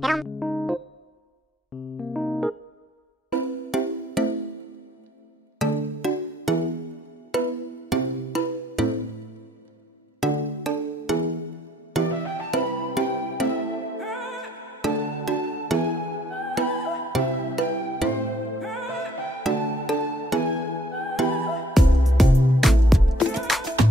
Yeah.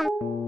Bye.